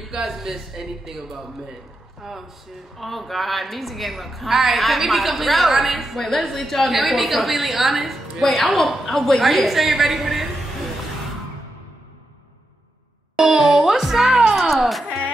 you guys miss anything about men? Oh shit. Oh God, these are getting gonna come. All right, can we be completely throat. honest? Wait, let's let y'all Can we be completely honest? Wait, I want. Oh wait, Are yeah. you sure you're ready for this? Oh, what's up?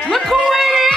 Look who it is!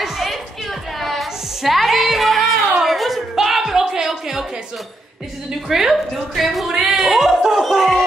It's you Savy Wow. What's poppin'? Okay, okay, okay. So this is a new crib. New crib, who this? Oh!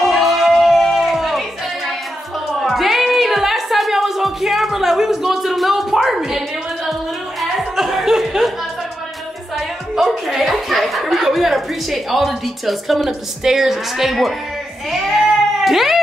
Camera, like we was going to the little apartment. And it was a little ass apartment. I'm not talking about a new Desire. Okay, okay. Here we go. We gotta appreciate all the details. Coming up the stairs and skateboard. Damn!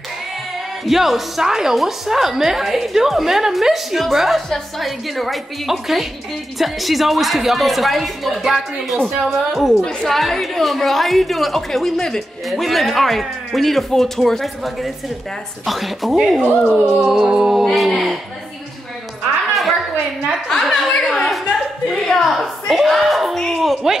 Yo, Siya, what's up, man? How you doing, man? I miss you, bro. Chef Siya getting it right for you. Okay. You did, you T- did. she's always cooking. Okay, Little so. rice, little broccoli, little salmon. Ooh. Siya, how you doing, bro? How you doing? Okay, we living. We living. All right, we need a full tour. First of all, get into the bathroom. Okay. Ooh. Let's see what you working. I'm not working with nothing. I'm not working with nothing. We all. Ooh. Wait.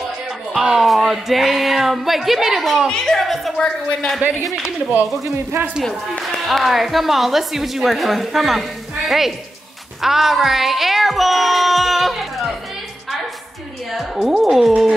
Oh damn. Wait, give me the ball. Neither of us are working with nothing. Baby, give me, give me the ball. Go give me, pass me up. All right, come on. Let's see what you working with. Come on. Hey. All right, air ball. This is our studio. Ooh.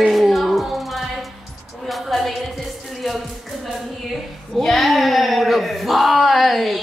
We don't feel like making it to the studio, cook up here. Ooh, the vibe.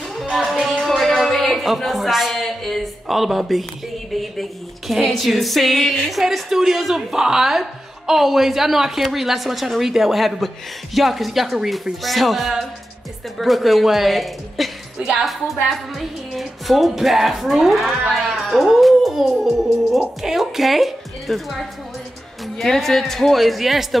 Uh, Biggie Corey over here, Of course. Is All about Biggie. Biggie, Biggie, Biggie. Can't you see? Say the studio's a vibe. Always. I know I can't read. Last time I tried to read that, what happened? But y'all, can y'all can read it for yourself. love. It's the Brooklyn, Brooklyn way. way. we got a full bathroom in here. Full bathroom. White. Ooh. Okay, okay. Get into our toys. Get into the toys. Yes, the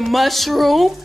mushroom.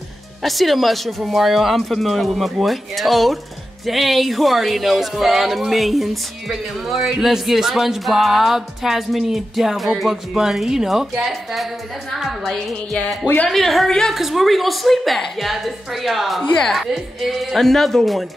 I see the mushroom from Mario. I'm familiar with my boy. Toad. Dang, you already know what's going on. The minions. Rick and Morty. Let's get it. SpongeBob, Tasmanian Devil, Bugs Bunny, you know. Yes. It does not have a light in here yet. Well, y'all need to hurry up because where we gonna sleep at? Yeah, this for y'all. Yeah. This is Another one.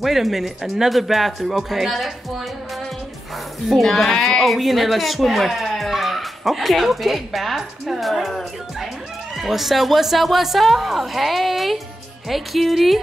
Wait a minute. Another bathroom. Okay. another full line. Full bathroom. Oh, we in there like swimwear. Okay, A okay. big bathtub. What's up? What's up? What's up? Hey. Hey, cutie.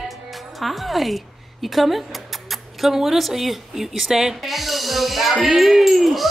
Hi. You coming? You coming with us or you you, you staying? Sheesh.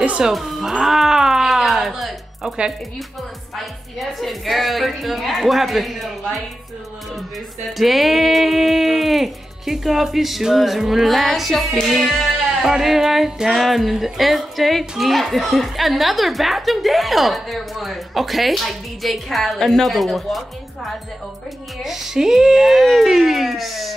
It's a Y'all, vibe. Okay. If you feeling spicy, Yes, your it's girl, you pretty feel me? What happened? The lights a little bit set. Dang. Kick off your shoes and relax your feet. Party right down in the SJP. Another bathroom? Damn. Another one. Okay. Like DJ Khaled. Another one. The walk-in closet over here. Sheesh.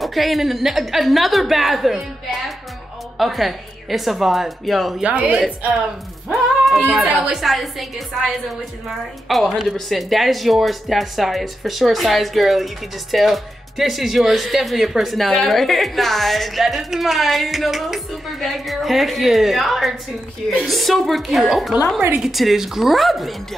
Okay, and then an- another bathroom. And bathroom oh, over Okay, it's a vibe. Yo, y'all It's lit. a Can vibe. you vibe. tell which side of the sink is Siya's and which is mine? Oh, 100%. That is yours. That's size. For sure, size girl. You can just tell. This is yours. Definitely your personality, right? Nah, that is mine. You know, little super bad girl. Heck yeah. Y'all are too cute. Super cute. Oh, well, I'm ready to get to this grubbing, though.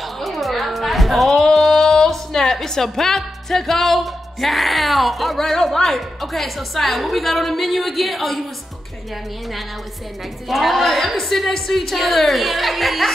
Outside. Oh, snap. It's about to go down. All right, all right. Okay, so, Siya, what we got on the menu again? Oh, you want Okay. Yeah, me and Nana would sit next to each Oh, other. let me sit next to each other.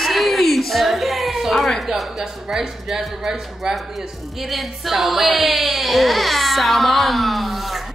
Sheesh. So all right. we got, we got some rice, some jasmine rice, some broccoli, and some. Get into Salmon. it. Oh, salmon.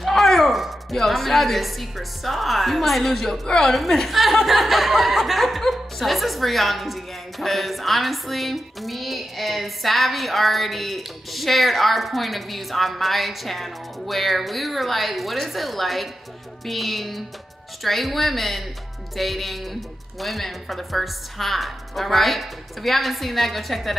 Fire. Yo, I'm gonna Savy, get secret sauce. you might lose your girl in a minute. This is for y'all, Ninja Gang, because honestly, me and Savy already shared our point of views on my channel where we were like, what is it like being straight women dating women for the first time? All Okay. right. So if you haven't seen that, go check that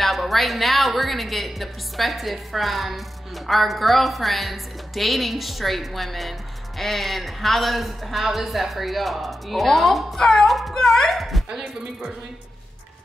out. But right now, we're gonna get the perspective from our girlfriends dating straight women. And how does how is that for y'all? You know? okay, okay. I think for me personally,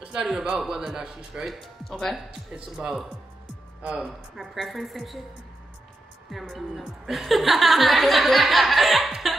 it's not even about whether or not she's straight. Okay. It's about um, My preference and shit. Never mind, mm.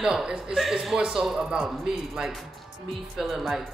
no. no, it's, it's, it's more so about me, like me feeling like,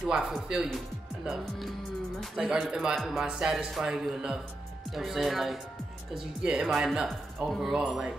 do I fulfill you enough? Mm, like, are you, am I am I satisfying you enough? You know what I'm saying? Like, cause you, yeah, am I enough mm-hmm. overall? Like,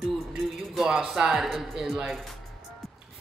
do do you go outside and, and like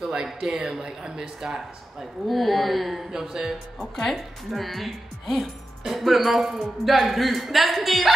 feel like, damn, like I miss guys, like, or, you know what I'm saying? Okay. Mm-hmm. Damn. With a mouthful. That deep. That's deep.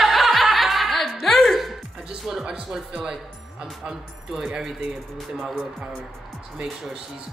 That deep. I just want to. I just want to feel like I'm. I'm doing everything within my willpower to make sure she's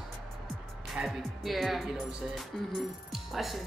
happy. with me, Yeah. You know what I'm saying? Mm-hmm. Question.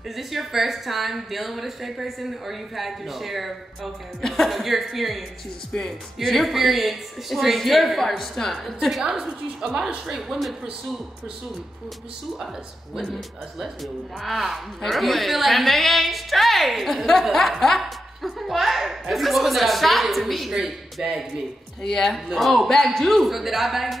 Is this your first time dealing with a straight person, or you've had your No. share of okay, okay. so your experience, She's experienced. your It's your experience, It's straight your taker. first time. To be honest with you, a lot of straight women pursue pursue pursue us women, Mm-hmm. us lesbian women. Wow. Like, Really? you feel like- and they ain't straight. what? Every This woman was a that shock to me. straight bagged me. Yeah. Literally. Oh, back you. So did I bag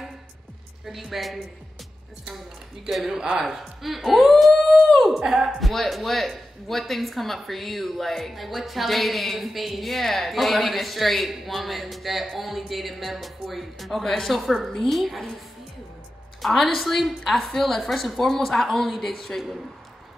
you, or did you bag me? Let's talk about it. You gave me them eyes. Ooh. What what what things come up for you like, Like what challenges you dating? face? Yeah, dating dating a straight woman. woman that only dated men before you. Okay, so for me, How do you feel? honestly, I feel like first and foremost, I only date straight women.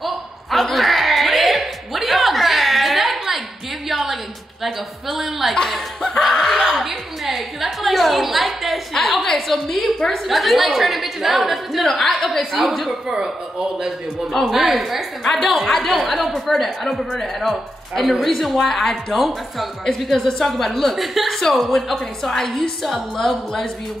Oh, Okay. What do y'all Okay. get? Does that like give y'all like a like a feeling like that? like, what do y'all get from that? Cause I feel like Yo. she like that shit. I, okay, so me personally, Y'all just like turning bitches no. out. That's what no, no, I okay, so I you would do. prefer an all lesbian woman. Oh, Alright, really? first of all, I don't. I don't. I don't prefer that. I don't prefer that at all. I And the would. reason why I don't Let's talk about is because let's talk about it. Look, so when okay, so I used to love lesbian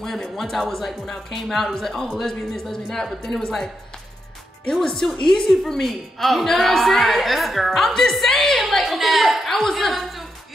women. Once I was like, when I came out, it was like, oh, lesbian this, lesbian that. But then it was like, it was too easy for me. Oh, you know what I'm God, saying? this girl. I'm just saying, like, okay, look, I was like,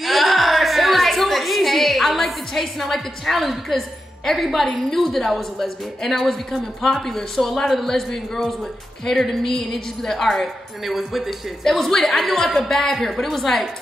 Ah, she it was likes too easy. chase. I like the chase and I like the challenge because everybody knew that I was a lesbian and I was becoming popular. So a lot of the lesbian girls would cater to me and it just be like, all right, And they was with the shit. they was with it. I knew I could bag her, but it was like,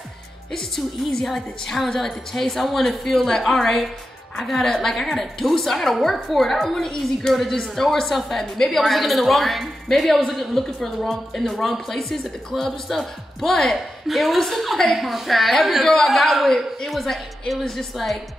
it's just too easy. I like the challenge. I like the chase. I want to feel like, all right, I gotta like I gotta do so. I gotta work for it. I don't want an easy girl to just throw herself at me. Maybe I was looking in the wrong. Maybe I was looking looking for the wrong in the wrong places at the club and stuff. But it was like Okay. every girl I got with, it was like it was just like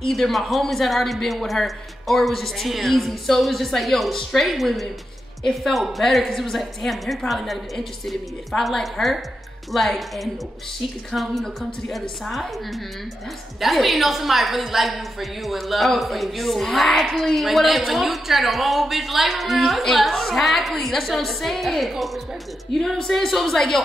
either my homies had already been with her or it was just too easy. So it was just like, yo, straight women, it felt better because it was like, damn, they're probably not even interested in me. If I like her, like, and she could come, you know, come to the other side. Mm-hmm. That's That's it. when you know somebody really like you for you and love Oh, you for you. exactly Like, what then when talking- you turn a whole bitch life around, it's like. Exactly. That's what I'm That's saying. a cold perspective. You know what I'm saying? So it was like, yo,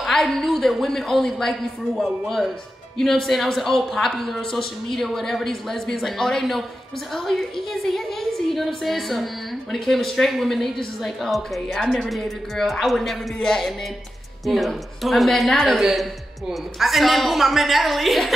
I knew that women only liked me for who I was. You know what I'm saying? I was like, oh, popular on social media or whatever. These lesbians, like, oh, they mm-hmm. know. It was like, oh, you're easy, you're easy. You know what I'm saying? So mm-hmm. when it came to straight women, they just was like, oh, okay, yeah, I've never dated a girl. I would never do that. And then, you know, I met Natalie. And then, boom. I- and then boom, I met Natalie.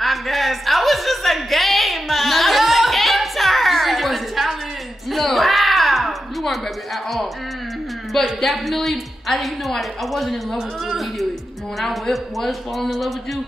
I guess I was just a game. No, I was a game to her. It was a challenge. No, Wow. you weren't, baby, at all. Mm-hmm. But definitely, I didn't you know I, didn't- I wasn't in love with you immediately. When I was falling in love with you,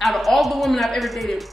out of all the women I've ever dated,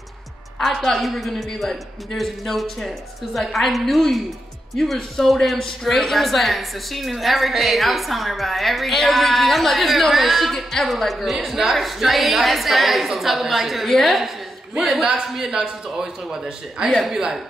I thought you were gonna be like, there's no chance. Cause like I knew you. You were so damn straight. It was like so she knew everything. I was telling her about every guy. everything. I'm like, there's no way she could ever like girls. Me and We were Knox- me straight and Knox as used to talk Talk that about shit. your Yeah? Me and What- Knox, me and Knox used to always talk about that shit. I Yeah. used to be like,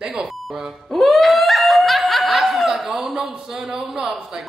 they gon' f- bro. Ooh. Knox was like, oh no, son, oh no. I was like,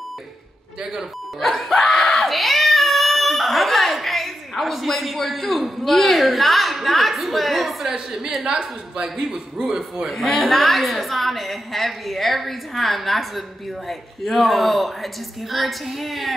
they're gonna f- bro. Damn. I'm like- crazy. I was waiting for it too. Look, Years. Knox, Knox we was rooting was for that shit. Me and Knox was like, we was rooting for it. Like, Yeah. Knox Yeah. was on it heavy every time. Knox would be like, Yo. "Yo, I just give her a chance."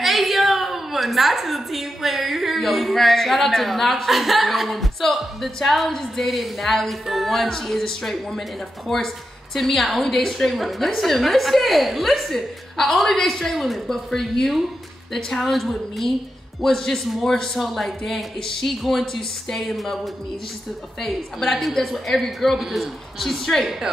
Hey yo, Knox is a team player. You hear Yo, me? Right, shout out no. to Knox. She's a real woman. So the challenge is dated Natalie for one. She is a straight woman, and of course, to me, I only date straight women. Listen, listen, listen. I only date straight women. But for you, the challenge with me was just more so like, dang, is she going to stay in love with me? It's just a, phase. But I think that's what every girl because she's straight. oh,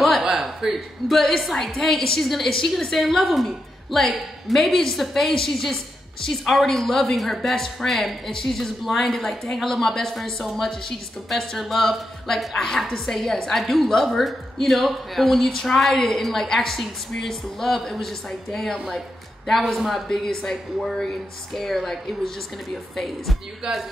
But wow, preach. but it's like, dang, is she's gonna is she gonna stay in love with me? Like maybe it's just a phase. She's just she's already loving her best friend, and she's just blinded. Like, dang, I love my best friend so much, and she just confessed her love. Like, I have to say yes, I do love her, you know. Yeah. But when you tried it and like actually experienced the love, it was just like, damn, like that was my biggest like worry and scare. Like it was just gonna be a phase. Do you guys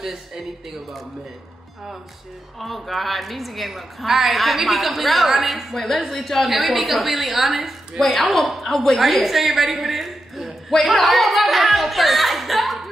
miss anything about men? Oh shit. Oh God, these are getting come All right, can we be completely throat. honest? Wait, let's let y'all. know Can we be for a fact. completely honest? Wait, I want. I wait. Are yeah. you sure you're ready for this? Wait, no, I want Robert to go first.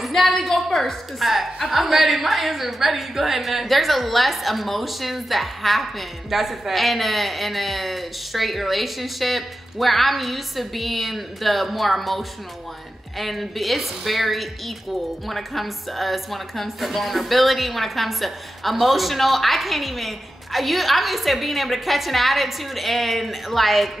Natalie, go first. 'cause Alright, I'm ready. My answer is ready. Go ahead, Nat. There's a less emotions that happen That's a fact. in a in a straight relationship where I'm used to being the more emotional one. and it's very equal when it comes to us. When it comes to vulnerability, when it comes to emotional, I can't even. You, I'm used to being able to catch an attitude and like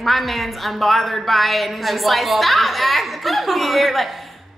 my man's unbothered by it, and it's Like, just like stop acting, come here, like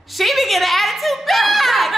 she be getting an attitude back.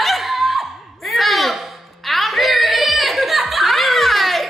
so I'm Period.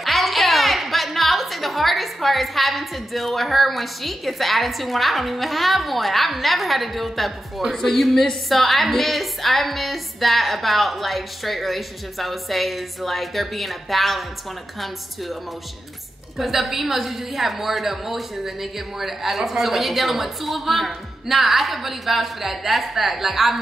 And, and- but no, I would say the hardest part is having to deal with her when she gets an attitude when I don't even have one. I've never had to deal with that before. So you miss. So I miss I miss that about like straight relationships. I would say is like there being a balance when it comes to emotions. Because the females usually have more of the emotions and they get more of the attitude. So when you're dealing with two of them, nah, I can really vouch for that. That's fact. Like I've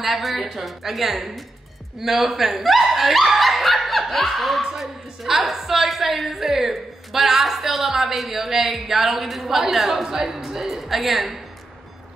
never, again, no offense. I'm so excited to say I'm that. so excited to say it. But I still love my baby, okay? Y'all don't get this Why are fucked you so excited to say it? Again.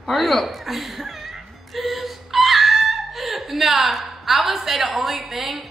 Hurry up. nah, I would say the only thing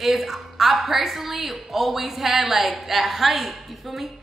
is I personally always had like that height. You feel me?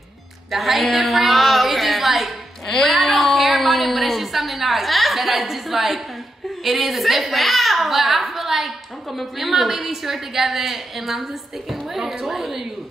The height Damn. difference. Ah, oh, It's just like, but I don't care about it. But it's just something that that I just like. It is a Sit difference. down. But I feel like I'm coming for me you. and my baby short together, and I'm just sticking with I'm her. taller Like, than you.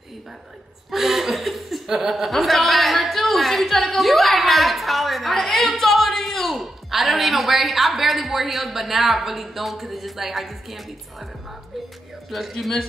babe, I like this. I'm So taller than bad. her too. She be trying to go You for are mine. not taller than I me. am taller than you. I don't even wear. I barely wore heels, but now I really don't because it's just like I just can't be taller than my baby. Just you miss.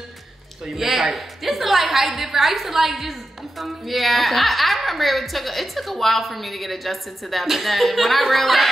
So you miss Yeah, height. just to like height different. I used to like just you feel me? Yeah, Okay. I, I remember it took it took a while for me to get adjusted to that, but then when I realized,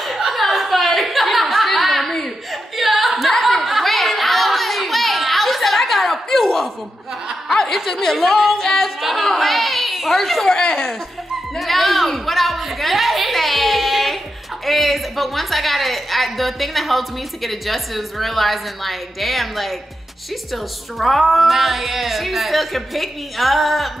That's funny. on me. yeah. wait, I was wait, I was said I got a few of them. I, it took me a long ass time. Wait. For her short ass. No, what I was gonna say is, but once I got it, I, the thing that helped me to get adjusted was realizing, like, damn, like she's still strong. Nah, yeah, she facts. still can pick me up,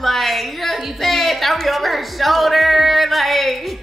like you know what I'm saying, throw me over her shoulder, like.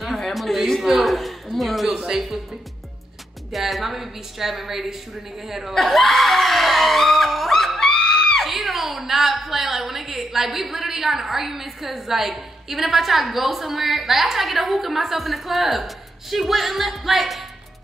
Alright, I'm gonna let You you feel. I'm gonna you feel safe with me? Dad, my baby be strapping ready to shoot a nigga head off. she don't not play like when I get like we've literally gotten arguments because like even if I try to go somewhere, like I try to get a hookah myself in the club, she wouldn't let like.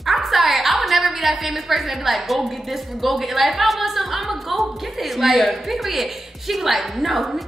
I'm sorry, I would never be that famous person and be like, go get this for go get it. Like if I want something, I'ma go get it. Like Yeah. period. She be like, no,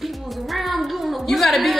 people's around, you don't You gotta be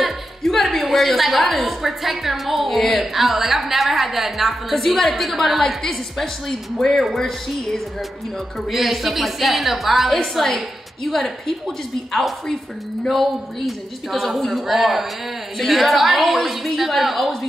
you gotta be aware of your like oh, surroundings. full protector mode. Yeah. Out. Like I've never had that not feeling. Cause you gotta think about it like this, especially where where she is in her you know career Yeah, and she stuff be like seeing that. the violence. It's like you gotta people just be out free for no reason, just because Dog, of who you real, are. yeah. So You you, gotta always you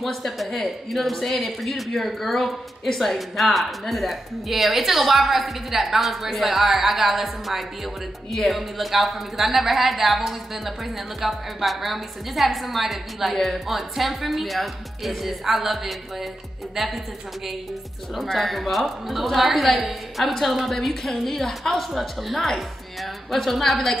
one step ahead. You know what I'm saying? And for you to be her girl, it's like nah, none of that. Yeah, it took a while for us to get to that balance where it's Yeah. like, all right, I gotta let somebody be able to Yeah. feel me, look out for me, because I never had that. I've always been the person that look out for everybody around me. So just having somebody to be like Yeah. on ten for me, Yeah. it's just I love it, but it definitely took some getting used to. That's what I'm talking about. I'm I be like, I be telling my baby, you can't leave the house without your knife. Yeah. Without your knife, I be like,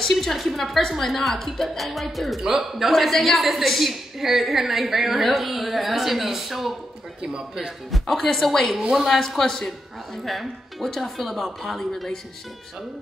she be trying to keep it in her purse. I'm like, nah, keep that thing right there. Oh, Don't Put you that think your sister keep her, her knife right on Yep. her jeans? Yeah, I That should be show. I keep my pistol. Okay, so wait, one last question. Okay. What y'all feel about poly relationships? Oh.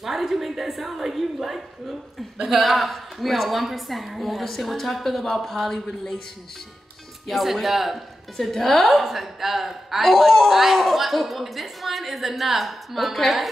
Why did you make that sound like you like? We on one percent. I want to say what y'all feel about poly relationships. It's Y'all a with- dub. It's a dub? It's a dub. I, Oh! I want, this one is enough, mama. Okay.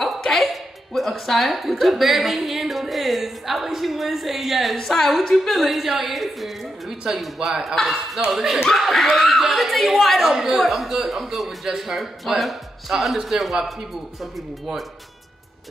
Okay. What, uh, Siya, You what could barely handle this. I wish you would say yes. Siya, what you What feeling? is your answer? Let me tell you why I was. No, let me tell you. Let me tell you why I'm good. I'm good. I'm good with just her. But Okay. I understand why people, some people want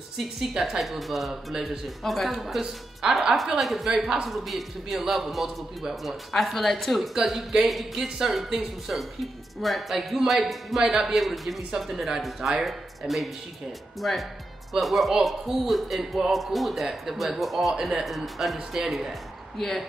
seek seek that type of uh, relationship. Okay. Because I, I feel like it's very possible to be to be in love with multiple people at once. I feel that too. Because you gain you get certain things from certain people. Right. Like you might you might not be able to give me something that I desire, and maybe she can. Right. But we're all cool with and we're all cool with that. That like we're all in that and understanding that. Yeah.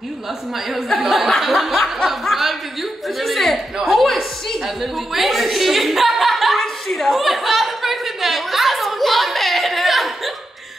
You love somebody else. You like, what the fuck? Did you She really- said, No, who I- is she? Who is she? Who is she though? Who is the other person that I don't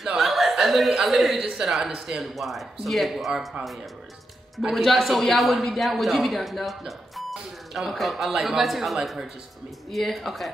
No, Well, I listen, literally, I listen. literally just said I understand why some Yeah. people are polyamorous. But I would y'all, so y'all wouldn't be down? Would No. you be down? No. No. I'm, Okay. I, I like my. I like her just for me. Yeah. Okay.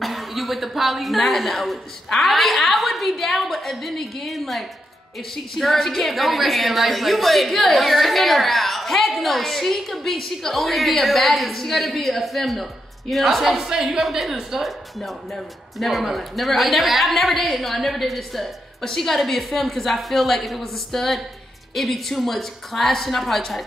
You with the poly? Nah, nah. I mean, I would be down, but uh, then again, like, if she she, Girl, she can't don't risk it. it. You She would good. pull your She hair good. out. Heck no, she could be. She could only be a baddie. She gotta be a female. You know what I'm to saying? you ever dated a stud? No, never, never in my life. Never. I never. I've never dated. No, I never dated a stud. But she gotta be a femme because I feel like if it was a stud, it'd be too much clashing. I'd probably try to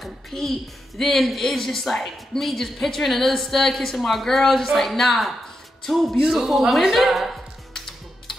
compete. Then it's just like me just picturing another stud kissing my girl. Just like nah, two beautiful Two women. homicide.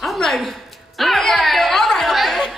I'm like, all All right. right, all right, okay.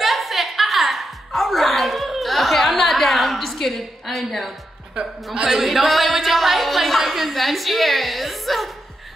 That's it. Uh-uh. all right. Uh-uh. Okay, I'm not down. Just kidding. I ain't down. Don't play with, don't play with your life like that. because that she is.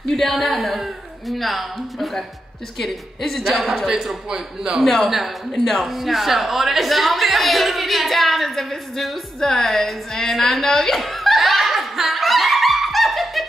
You down now? No. No. Okay. Just kidding. It's a That joke. comes joke. straight to the point. No. No. No. No. No. Shut all that The shit only down. way it can be down is if it's two studs, and I know you.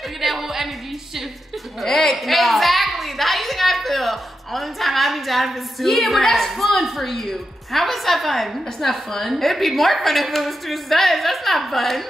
Look at that whole energy shift. Heck no. Exactly. How you think I feel? Only time I be down if it's two. Yeah, but that's fun for you. How is that fun? That's not fun. It'd be more fun if it was two studs. That's not fun.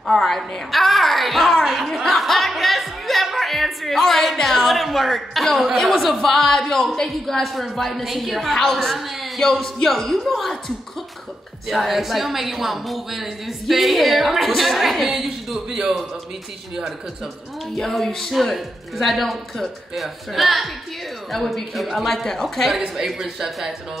All right now. Alright. Alright. I guess you have our answers. All right, now. It now. wouldn't work. Yo, it was a vibe. Yo, thank you guys for inviting us Thank in you your for house. coming. Yo, yo, you know how to cook, cook. Yeah, So, she'll make you want um, to move in and just stay Yeah, here. I'm Well, just saying. Man, you should do a video of me teaching you how to cook something. Oh, yo, you should, cause I don't cook. Yeah. So That'd be cute. that would be cute. I like that. Okay. Gotta get some aprons, chef hats, and all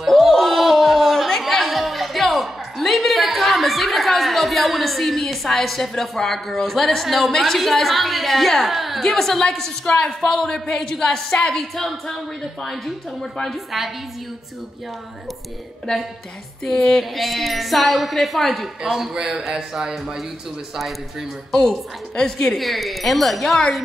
that. Ooh, make that. Oh. Yo, leave it in the comments. Leave it in the comments below if y'all want to see me and Siya chef it up for our girls. Let us know. Make sure you guys, yeah, give us a like and subscribe. Follow their page. You guys Savy. Tell them, tell them where to find you. Tell them where to find you. Savy's YouTube, y'all. That's it. That, that's it. And- Siya, where can they find you? Um, Instagram at Siya. My YouTube is Siya the Dreamer. Oh, let's get it. Period. And look, y'all already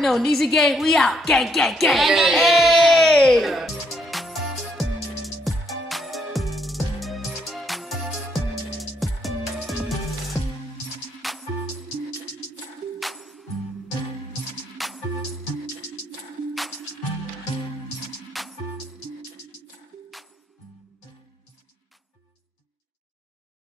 know, Neezy Gang, we out. Gang, gang, gang. Gang. Hey.